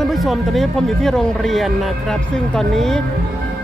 ท่านผู้ชม ตอนนี้ผมอยู่ที่โรงเรียนนะครับ ซึ่งตอนนี้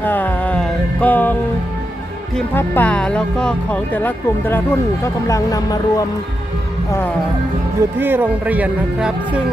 เอ่อกองทีมผ้าป่าแล้วก็ของแต่ละกลุ่มแต่ละรุ่นก็กำลังนำมารวมเอออยู่ที่โรงเรียนนะครับ ซึ่ง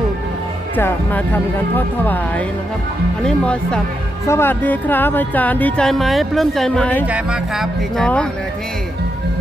จะมาทำการทอดถวายนะครับ อันนี้มสามสวัสดีครับอาจารย์ดีใจไหมปลื้มใจไหมดีใจมากครับ ดีใจเนอะมากเลยที่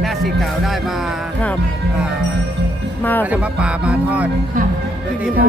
หน้าสีเก่าได้มาครับ เอ่อมาได้มาป่ามาทอดค่ะด้วยดีก็ใจ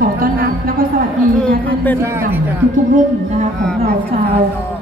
ขอต้อนรับแล้วก็สวัสดีนะคะเป็ท่านนศิษย์เก่าทุกๆรุ่นนะคะของเราชาว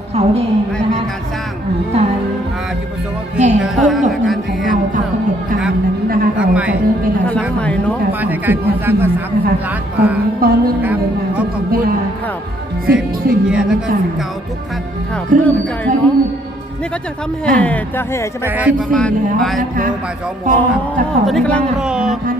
เขาแดงให้นะมีคะการสร้างอ่าการอ่าจุดประสงค์ก็คือแห่การต้นดอกสร้างเงิกานรของเรียนเราตามกำหนดการนั้นนะคะเราจะเริ่มเวลาหลังใหม่เนอะบ้านในการก่อสร้างก็สามสิบนะคะล้านกตอว่านนี้ก็เริ่มเลยมาจนถึงเวลาครับแห่ผู้ที่เกียรติแล้วก็สิษย์เก่าทุกท่านครับเครื่องปลื้มใจ ใช้เนาะที่นี่ก็จะทำแห่จะแห่ใช่ไหมครับแห่ประมาณบ่ายโมงบ่ายสองโมงครับจะขอตอนนี้กำลังรอ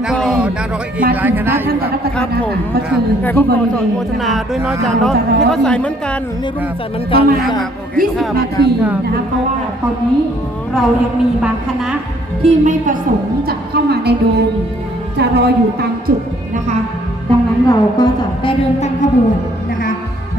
นั่งรอนั่งรออีกหลายคณะอยู่ท่านคจะรับรับประทานอาหารก็เชิญแต่ก็ที่ขบอริสเวอนณโฆษณาด้วยเนาะอาจารย์เนาะนี่เขาใส่เหมือนกันนี่รุ่นใส่เหมือนปกันระมาณอาจารย์20นาทีนะคะเพราะว่าตอนนี้เรายังมีบางคณะที่ไม่ประสงค์จะเข้ามาในโดม จะรออยู่ตามจุดนะคะ ดังนั้นเราก็จะได้เริ่มตั้งขบวนนะคะ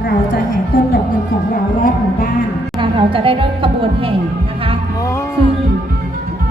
เราจะแห่ต้นดอกเงินของเรารอบหมู่บ้าน และเราจะได้เริ่มขบวนแห่นะคะอ๋อซึ่ง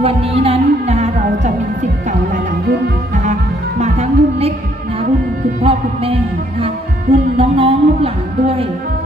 วันนี้นั้นนะคะเราจะมีสิทธิ์เก่าหลายๆรุ่นนะคะมาทั้งรุ่นเล็กนะรุ่นคุณพ่อคุณแม่นะคะรุ่นน้องๆลูกหลานด้วย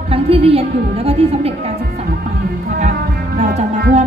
ทั้งที่เรียนอยู่แล้วก็ที่สำเร็จการศึกษาไปนะคะเราจะมาร่วม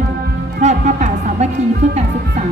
ทอดพระป่าสามัคคีเพื่อการศึกษา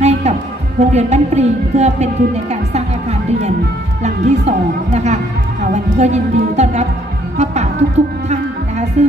ให้กับโรงเรียนบ้านปรีเพื่อเป็นทุนในการสร้างอาคารเรียนหลังที่สองนะคะอ่าวันนี้ก็ยินดีต้อนรับพระป่าทุกๆท่านนะคะ ซึ่ง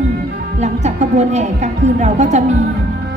หลังจากขบวนแห่กลางคืนเราก็จะมี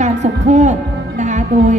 การสมโพธนะคะโดย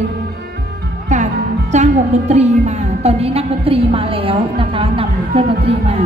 การจ้างวงดนตรีมา ตอนนี้นักดนตรีมาแล้วนะคะนำเครื่องดนตรีมา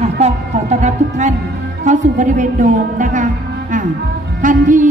อะก็ขอต้อนรับทุกท่านเข้าสู่บริเวณโดมนะคะอะท่านที่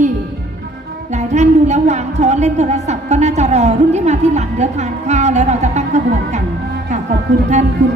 หลายท่านดูแล้ววางช้อนเล่นโทรศัพท์ก็น่าจะรอรุ่นที่มาที่หลังเดี๋ยวทานข้าวแล้วเราจะตั้งขบวนกันค่ะขอบคุณท่านคุณ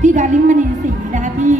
พี่ดาริงมณีศรีนะคะที่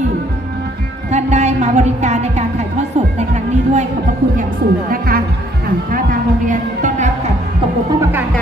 ท่านได้มาบริการในการถ่ายทอดสดในครั้งนี้ด้วยขอบพระคุณอย่างสูงนะคะอ่าถ้าทางโรงเรียนต้อนรับกับตกบกพร่องประการใด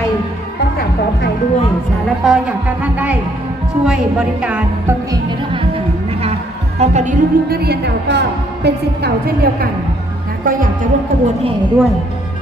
ต้องกราบขออภัยด้วยนะแล้วก็อยากให้ท่านได้ช่วยบริการตนเองในเรื่องอาหารนะคะเพราะตอนนี้ลูกๆนักเรียนเราก็เป็นสิทธิ์เก่าเช่นเดียวกันนะก็อยากจะร่วมกระบวนแห่ด้วย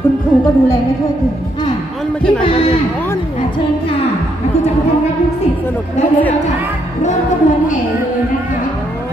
คุณครูก็ดูแลไม่ทั่วถึงอ่าอ๋อนี่มาจากที่ไหนมาครับเนี่ยอ๋อนี่อ่าเชิญค่ะแล้วคุณจะมาทำรับลูกศิษย์สนุกแล้วเดี๋ยวเราจะเริ่มกระบวนแห่เลยนะคะจะเริ่มเลย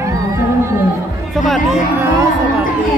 สวัสดีครับสวัสดี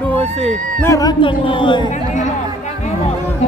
ดูสิน่ารักจังเลย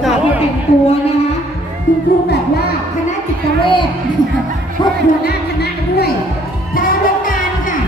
จากที่แต่งตัวนะคะคุณครูแบบว่าคณะจิตเวชพวกหัวหน้าคณะด้วยทางโรงการค่ะ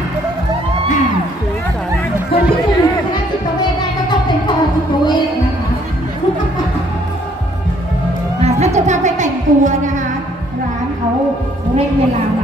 คนที่จะอยู่คณะจิตเวชได้ก็ต้องเป็นพอจิตเวชนะคะถ้าจะทำไปแต่งตัวนะคะ ร้านเขาเร่งเวลามา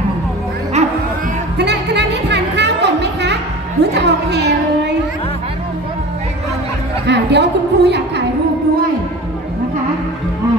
รือจะออกแห่เลยอ่าเดี๋ยวคุณครูอยากถ่ายรูปด้วยนะคะอ่า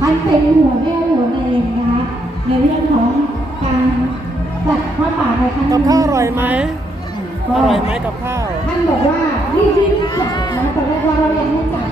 ท่านเป็นหัวแม่หัวเองนะคะในเรื่องของการจัดพระป่าในครั้งนี้กับข้าวอร่อยไหมอก็ร่อยไหมกับข้าวท่านบอกว่ารีบรีบจัดนะแต่ว่าเรายังไม่จัด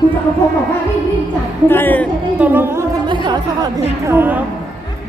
คุณจักรพงศ์บอกว่ารีบรีบจัดคุณไก่จะได้ตกลงคุณนักศึกษาสวัสดีครับ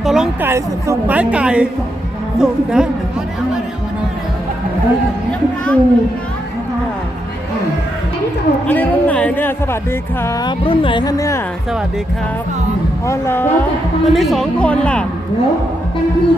ตกลงไก่สุกไหมไก่สุกนะ โดยอย่างนี้คุณครูนะคะอ่าอันนี้รุ่นไหนเนี่ยสวัสดีครับ รุ่นไหนท่านเนี่ยสวัสดีครับอ๋อเหรอวันนี้สองคนล่ะ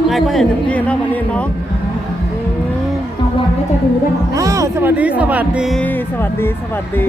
นายก็เห็นเต็มที่แล้ววันนี้เนาะอืมกลางวันก็จะดูด้วยอ้าวสวัสดีสวัสดี สวัสดีสวัสดี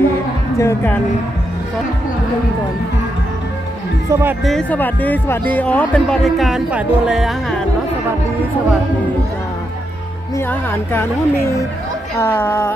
เจอกันสวัสดีสวัสดีสวัสดีสวัสดีอ๋อเป็นบริการฝ่ายดูแลอาหารเนาะสวัสดีสวัสดีจ้า มีอาหารการว่ามี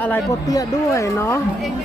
อะไรโปเตี้ยด้วยเนาะ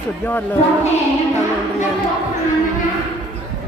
สุดยอดเลยทางโรงเรียน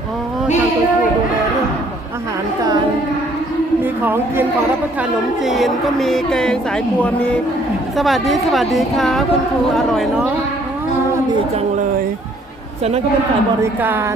อ๋อทางคุณครูดูแลเรื่องอาหารการมีของกินของรับประทานขนมจีน ก็มีแกงสายบัวมีสวัสดีสวัสดีครับคุณครูอร่อยเนาะดีจังเลยจากนั้นก็เป็นฝ่ายบริการ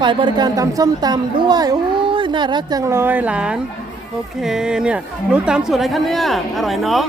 ฝ่ายบริการตำส้มตำด้วยโอ้ยน่ารักจังเลยหลาน โอเคเนี่ยรู้ตามสูตรอะไรคะเนี่ยอร่อยเนาะ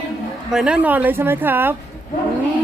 อร่อยแน่นอนเลยใช่ไหมครับอื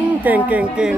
มเก่งเก่งเก่ง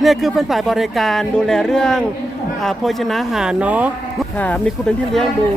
เนี่ยคือเป็นฝ่ายบริการดูแลเรื่องอาโภชนาอาหารเนาะค่ะมีครูเป็นพี่เลี้ยงดู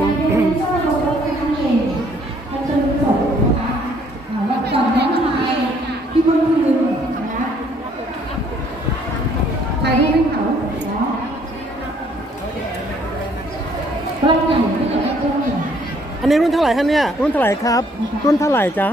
วัน ร่ฮะเนี่ยรุ่นเท่าไหร่ครับ รุ่นเท่าไหร่จ๊ะ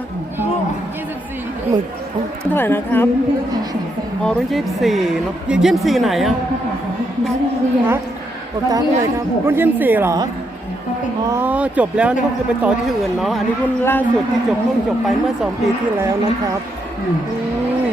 หมื่นเท่าไหร่นะครับอ๋อรุ่นยี่สิบสี่เนาะยี่สิบสี่ไหนอะฮะโปรตามอะไรครับ รุ่นยี่สิบสี่เหรออ๋อจบแล้วนี่ก็คือไปต่อที่อื่นเนาะอันนี้รุ่นล่าสุดที่จบเพิ่งจบไปเมื่อ2ปีที่แล้วนะครับอืม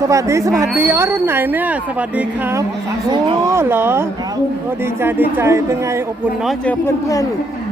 สวัสดีสวัสดีอ๋อรุ่นไหนเนี่ย สวัสดีครับโอ้เหรอโอ้ดีใจดีใจเป็นไงอบอุ่นเนาะเจอเพื่อนเพื่อนๆอ่า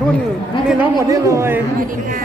รุ่นนี่น้องหมดนี่เลย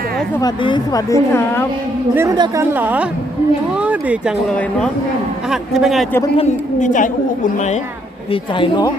เออสวัสดีสวัสดีครับนี่รุ่นเดียวกันเหรอโอ้ดีจังเลยเนาะอะจะเป็นไงเจอเพื่อนๆดีใจอบอุ่นไหมดีใจเนาะ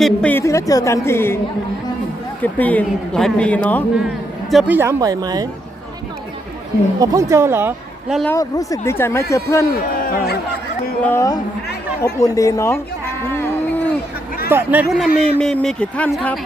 กี่ปีที่แล้วเจอกันทีกี่ปีหลายปีเนาะเจอพี่ยามบ่อยไหมก็เพิ่งเจอเหรอแล้วแล้วรู้สึกดีใจไหมเจอเพื่อนเอ่อเหรออบอุ่นดีเนาะอืมก็ในรุ่นนั้นมีมีมีกี่ท่านครับ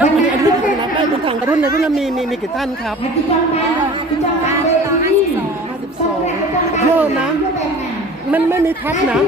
อันนี้อันนี้นะได้เป็นทางรุ่นในรุ่นนั้นมีมีมีกี่ท่านครับ52เยอะนะ มันไม่มีทับนะ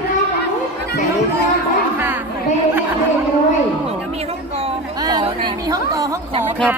จะมีห้องกองเออรุ่นนี้มีห้องกองห้องขอครับ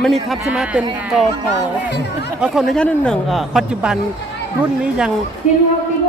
ไม่มีทับใช่ไหมเป็นกอพอเอาคนอนุญาตนิดหนึ่งอะปัจจุบันรุ่นนี้ยัง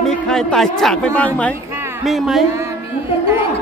มีใครตายจากไปบ้างไหม มีไหม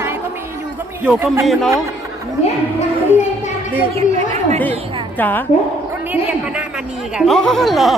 ตายก็มีอยู่ก็มี อยู่ก็มีเนาะ ดีดีจ๋ารุ่นนี้เรียนมาหน้ามานีกันอ๋อเหรอ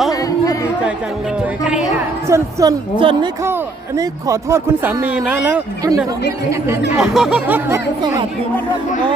ดีใจจังเลยใช่ค่ะส่วนส่วนส่วนนี้เข้าอันนี้ขอโทษคุณสามีนะแล้วรุ่นหนึ่งไม่รู้จักกันค่ะสวัสดีอ๋อ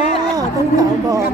ต้องถามก่อน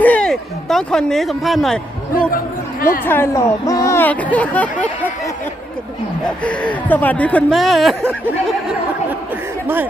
นี่ต้องคนนี้สัมภาษณ์หน่อยลูกลูกชายหล่อมาก สวัสดีคุณแม่ ไม่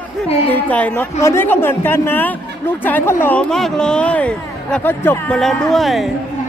ดีใจเนาะเรานี่ก็เหมือนกันนะ ลูกชายเขาหล่อมากเลย แล้วก็จบมาแล้วด้วย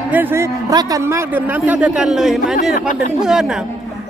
เนี่สิรักกันมากดื่มน้ำแก้วเดียวกันเลยเห็นไหมนี่ความเป็นเพื่อนน่ะ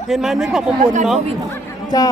เห็นไหมนี่ความอบอุ่นเนาะจ้า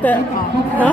แต่นะ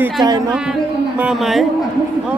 ดีใจเนาะมาไหมอ๋อ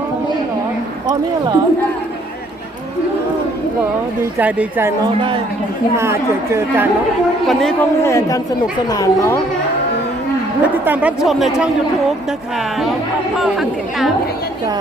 เหรออ๋อนี่เหรอเหรอดีใจดีใจเนาะได้มาเจอเจอกันเนาะวันนี้เขาแห่กันสนุกสนานเนาะ และติดตามรับชมในช่อง YouTube นะคะจ้า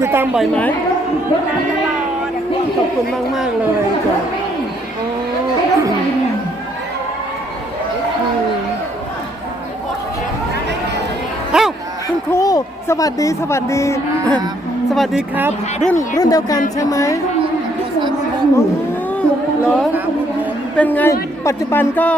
ติดตามบ่อยไหมขอบคุณมากมากๆเลยจ้ะอ๋ออืมอ้าวคุณครู สวัสดีสวัสดี สวัสดีครับ รุ่นรุ่นเดียวกันใช่ไหมอ๋อเหรอ เป็นไงปัจจุบันก็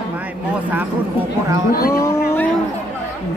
ไม่โมสามรุ่นหกพวกเราอ๋อ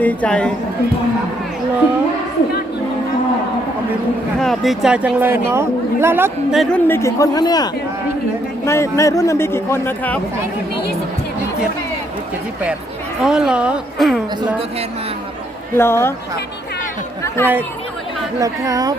ดีใจเหรอครับดีใจจังเลยเนาะแล้วแล้วในรุ่นมีกี่คนคะเนี่ยในในรุ่นนั้นมีกี่คนนะครับที่เจ็ดที่เจ็ดที่แปดอ๋อเหรอ แต่ส่งตัวแทนมาครับเหรอครับอะไรเหรอครับ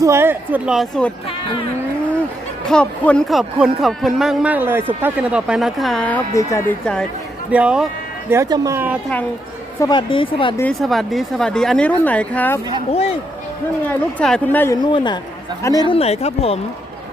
สวยสุดหล่อสุดอืม ขอบคุณขอบคุณขอบคุณมากมากๆเลยสุขภาพกันต่อไปนะครับ ดีใจดีใจ เดี๋ยว เดี๋ยวจะมาทางสวัสดีสวัสดีสวัสดีสวัสดี อันนี้รุ่นไหนครับอุ้ยนั่นไงลูกชายคุณแม่อยู่นู่นน่ะ อันนี้รุ่นไหนครับผม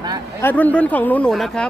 นะอะรุ่นรุ่นของหนูหนูๆนะครับ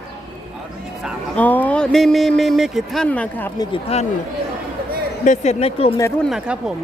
สามครับอ๋อมีมีมีมีกี่ท่านนะครับ มีกี่ท่านเบ็ดเสร็จในกลุ่มในรุ่นนะครับผม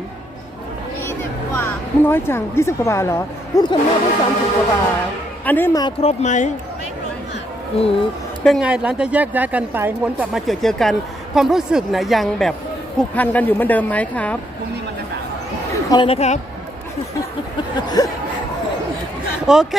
มันน้อยจัง 20 กว่าบาทเหรอ รุ่นคนแม่รุ่น30 กว่าบาท อันนี้มาครบไหมไม่ครบค่ะ อืมเป็นไงหลังจากแยกย้ายกันไปหวนกลับมาเจอเจอกัน ความรู้สึกนะยังแบบผูกพันกันอยู่เหมือนเดิมไหมครับพรุ่งนี้มันจะสามอะไรนะครับ โอเค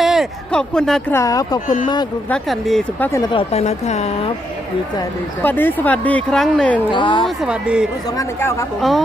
ขอบคุณนะครับ ขอบคุณมากรักกันดี สุขภาพแข็งแรงตลอดไปนะครับ ดีใจดีใจสวัสดีสวัสดีครั้งหนึ่งอ๋อสวัสดีรุ่นสองพันหนึ่งเก้าครับผมอ๋อ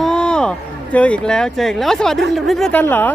เจออีกแล้วเจออีกแล้วอ๋อสวัสดีรุ่นเดียวกันเหรอ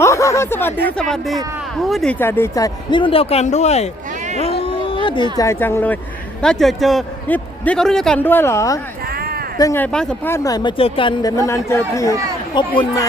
อ๋อสวัสดีสวัสดีโอ้ยดีใจดีใจ นี่รุ่นเดียวกันด้วยอ๋อ ดีใจจังเลยถ้าเจอเจอนี่นี่ก็รุ่นเดียวกันด้วยเหรอเป็นไงบ้างสัมภาษณ์หน่อยมาเจอกันเดี๋ยวนานๆเจอทีอบอุ่นไหม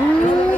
อืม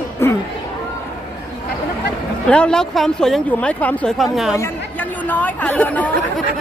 แล้วแล้วความสวยยังอยู่ไหมความสวยความงาม ยังยังอยู่น้อยค่ะเหลือน้อย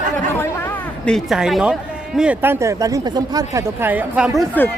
เหลือน้อยมากดีใจเนาะนี่ตั้งแต่ดาริ่งไปสัมภาษณ์ใครต่อใคร ความรู้สึก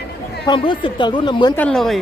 ความรู้สึกแต่ละรุ่นน่ะเหมือนกันเลย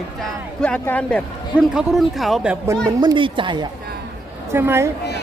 คืออาการแบบรุ่นเขาก็รุ่นเขาแบบเหมือนเหมือนมันดีใจอะ ใช่ไหม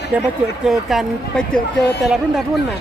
เดี๋ยวไปเจอเจอกันไปเจอเจอแต่ละรุ่นแต่ละรุ่นน่ะ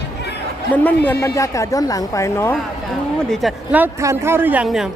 มันมันเหมือนบรรยากาศย้อนหลังไปเนาะโอ้ดีใจแล้วทานข้าวหรือยังเนี่ย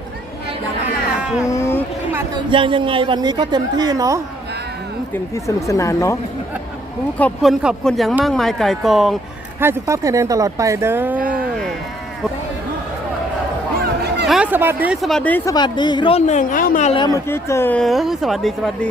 อืมมาเจอยังยังไงวันนี้ก็เต็มที่เนาะอืมเต็มที่สนุกสนานเนาะอู้ขอบคุณขอบคุณอย่างมากมายไก่กอง ให้สุขภาพแข็งแรงตลอดไปเด้ออะสวัสดีสวัสดีสวัสดีอีกรุ่นหนึ่งอ้าวมาแล้วเมื่อกี้เจอสวัสดีสวัสดี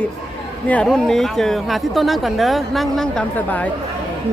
เนี่ยรุ่นนี้เจอหาที่โต๊ะนั่งก่อนเด้อนั่งนั่งตามสบาย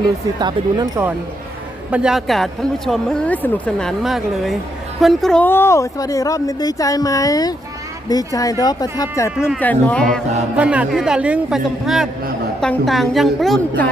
ดูสิตาไปดูนั่นก่อน บรรยากาศท่านผู้ชมเอ้ยสนุกสนานมากเลยคุณครูสวัสดีอีกรอบนึงดีใจไหมดีใจเนาะประทับใจปลื้มใจเนาะขนาดที่ดาริ่งไปสัมภาษณ์ต่างๆ ยังปลื้มใจ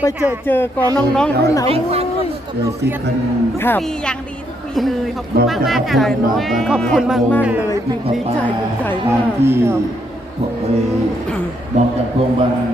ไปเจอเจอกอน้องๆรุ่นไหนความร่วมมือกับโรงเรียนครับปีอย่างดีทุกปีเลยขอบคุณมากประมาทักบค่ะใจเนาะขอบคุณมากมากๆเลยดีใจดีใจมาก ที่ครับผมเอ่ยบอกจากโรงพยาบาล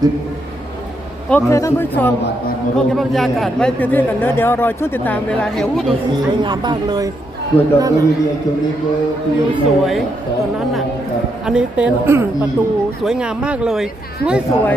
ขึ้นโอเคท่านผู้ชมคงจะบรรยากาศไว้เพียงเท่านี้กันเด้อเดี๋ยวรอช่วงติดตามเวลาเหวดูสิสวยงามมากเลยส่วนดอกวิเดียช่วงนี้ก็วิวสวยตอนนั้นน่ะ อันนี้เป็นประตูสวยงามมากเลย สวยสวย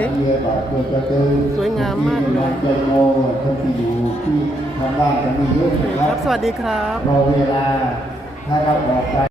สวยงามมากเลยใจโมท่านที่อยู่ที่ทางบ้านจะมีเยอะนะคครัรับบสวัสดีครับรอเวลาถ้าเราออกไป